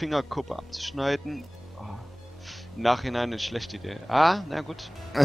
Fingerkuppe abzuschneiden. Oh. Im Nachhinein eine schlechte Idee. Ah, na gut.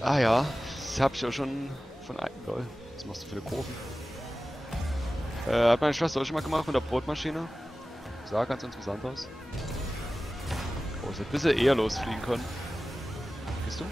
ah ja, das habe ich auch schon von einem Lol. Was machst du für eine Kurven? Äh, hat meine Schwester auch schon mal gemacht mit der Brotmaschine. Sah ganz interessant aus. Oh, es hätte ein bisschen eher losfliegen können. Gehst du?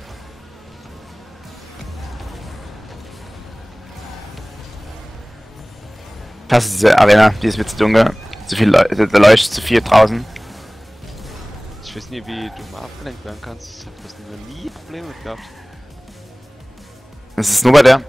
Das ist diese Arena, die ist mir zu dunkel. Zu viel Leute, da leuchtet zu viel draußen. Ich weiß nie, wie du mal abgelenkt werden kannst. Ich hab das nie Probleme mit gehabt. Das ist nur bei der.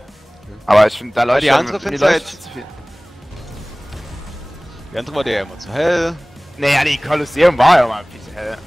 Aber ich finde, da leuchtet die andere findest leuchtet zu viel. Die andere war ja immer zu hell. Naja, die Kolosseum war ja mal viel zu hell.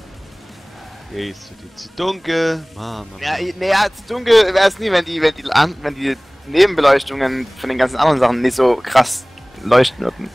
Die ist zu dir zu dunkel. Mann, Mann, Ja, naja, zu dunkel wäre es nie, wenn die, wenn die, wenn die Nebenbeleuchtungen von den ganzen anderen Sachen nicht so krass leuchten würden.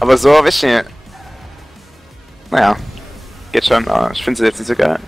Aber so, wisst ihr. Naja, geht schon, aber ich finde sie jetzt nicht so geil.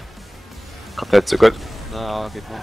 Kommt halt so gut. Na, geht noch.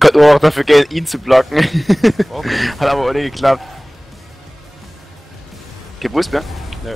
Könnte nur auch dafür gehen, ihn zu blocken. Okay. Hat aber ohne geklappt. Geboost mir? Nö.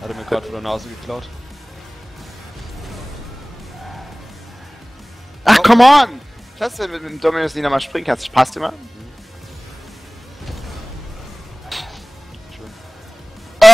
Hat er mir gerade vor der Nase geklaut. Ach, Oh. come on! Klasse, wenn du mit dem Dominus nicht nochmal springen kannst. Passt immer.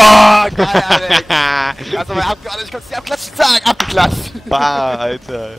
Oh, geil, Alex! Also mal abgeklatscht, ich konnte sie abklatschen, zack, abgeklatscht! Bah, Alter.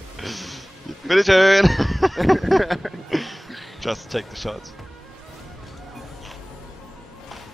Bitteschön. Just take the shot.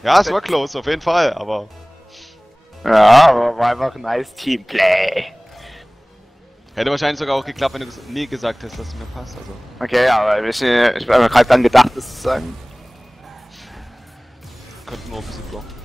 Ja, es war close, auf jeden Fall, aber Ja, aber war einfach ein nice Teamplay. hätte wahrscheinlich sogar auch geklappt, wenn du nie gesagt hättest, dass es mir passt. Also, Okay, aber ich, ich habe gerade dann gedacht, das zu sagen. könnte nur ein bisschen blocken.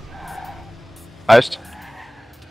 Reicht?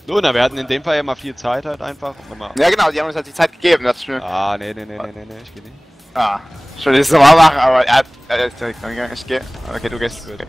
So, na, wir hatten in dem Fall ja mal viel Zeit halt einfach. Ja genau, die haben uns halt die Zeit gegeben, das ist mir. ah, nee, nee, nee, nee, nee, nee, ich geh nicht. Ah, ich wollte das nochmal machen, aber er hat, er ist direkt angegangen. Ich gehe. Okay, du gehst. Okay.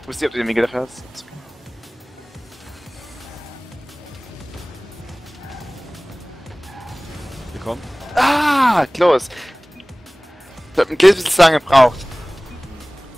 Ich wusste nicht, ob du den Mega dafür hast. Ist okay. Wir kommen. Ah, close. Ich hab ein kleines bisschen zu lange gebraucht.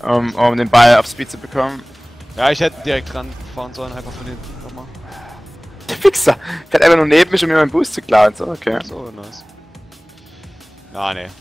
Um, um den Ball auf Speed zu bekommen. Ja, ich hätte direkt dran fahren sollen, einfach von hinten nochmal. Der Fixer! Ich hatte einfach nur neben mich, um mir meinen Boost zu klauen. So, okay. So, nice. Ah, nicht.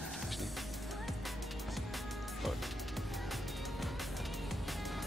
Lol.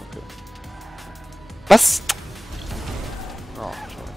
Okay. Was? Oh, schade.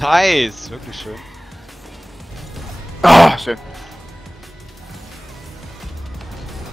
Nice! Wirklich schön. Oh, schön.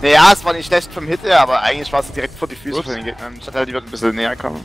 Naja, es war nicht schlecht vom Hit her, aber eigentlich war es direkt vor die Füße Ups. von den Gegnern. Ich dachte halt, die würden ein bisschen näher kommen.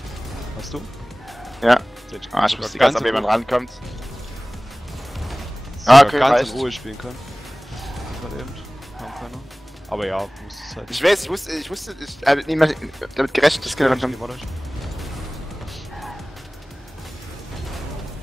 Hast du? Ja. Ah, ich wusste ganz, ob jemand rankommt. Ah, okay, ganz reicht. in Ruhe spielen können. Gerade eben. Kam keiner. Aber ja, du musst es halt Ich weiß, ich wusste, ich wusste, ich habe niemand damit gerechnet, dass keiner rankommt.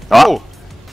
Ah. Oh!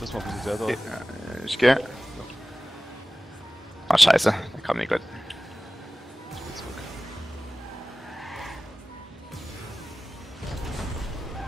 Das war ein bisschen sehr doll. Äh, Ich gehe. Ah, scheiße. Da kam nicht gut. Zurück.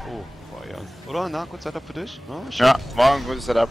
Oh, war ja. Oder? Na, gut Setup für dich? Na, schön. Ja, war ein gutes Setup.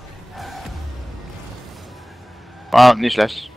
War nicht schlecht.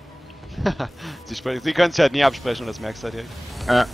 Sie, Sie können sich halt nie absprechen und das merkst du halt direkt. Ja.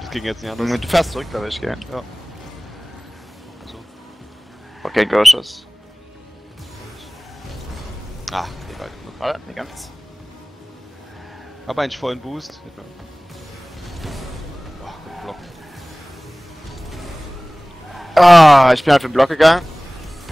Das ging jetzt nicht anders. Du fährst zurück, glaube ich, gell? Ja. So. Okay, Go-Schuss. Ah, egal. Warte, nicht ganz. Hab eigentlich vollen Boost. Boah, gut Block. Ah, ich bin halt für den Block gegangen,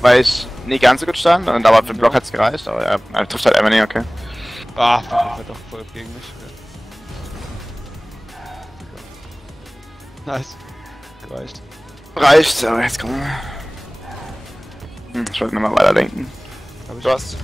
weil ich nicht ganz so gut stand, und aber für den Block hat's gereicht, aber er, er trifft halt einfach nicht, okay. Ah, fuck, das hat doch voll gegen mich. Ja. Nice. Gereicht. Reicht, aber jetzt kommen wir. Hm, ich wollte nochmal weiterdenken. Hab ich Du hast.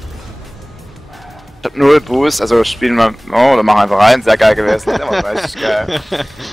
Ich hab null Boost, also spielen wir. Oh, oder machen einfach rein, sehr geil gewesen. War richtig geil.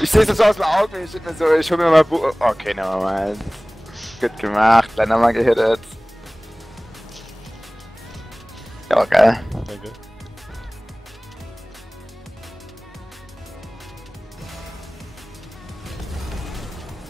Ich sehe es so aus dem Auge, ich mir so, ich hol mir mal Boost. Okay, nevermind. Gut gemacht, gleich nochmal gehittet. Ja, war geil. Danke.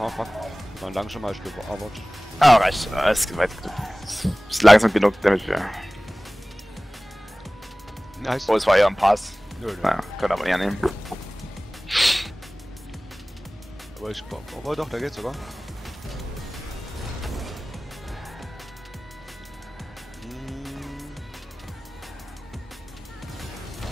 Oh fuck. Wir waren lange schon mal gearbeitet. Ah, reicht. Ah, ist, weit, ist langsam genug, damit wir. Nice. Oh, es war ja ein Pass. Nö, nö. Naja, können aber ja nehmen. Aber ich glaube, oh doch, da geht's sogar. Hm.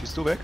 Schießt du weg?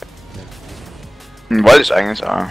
Hm, wollte ich eigentlich, aber.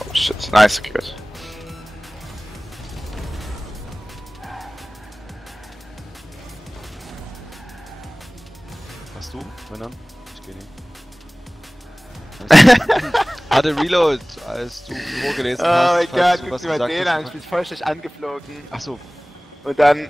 Oh shit, nice, okay, gut. Du? Dann? Ich geh nicht. Hatte Reload, als du vorgelesen Oh hast. mein falls Gott, du guck dir mal den an, ich bin voll schlecht angeflogen. Achso, Und dann.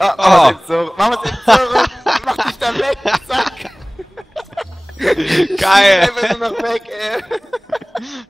Oh, Ah. mach es jetzt so, mach es jetzt so, rum, mach dich da weg, zack. Geil. Einfach nur noch weg, ey.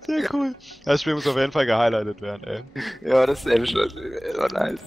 sehr cool. Das Spiel muss auf jeden Fall gehighlightet werden, ey. Ja, das ist echt schon, das war nice.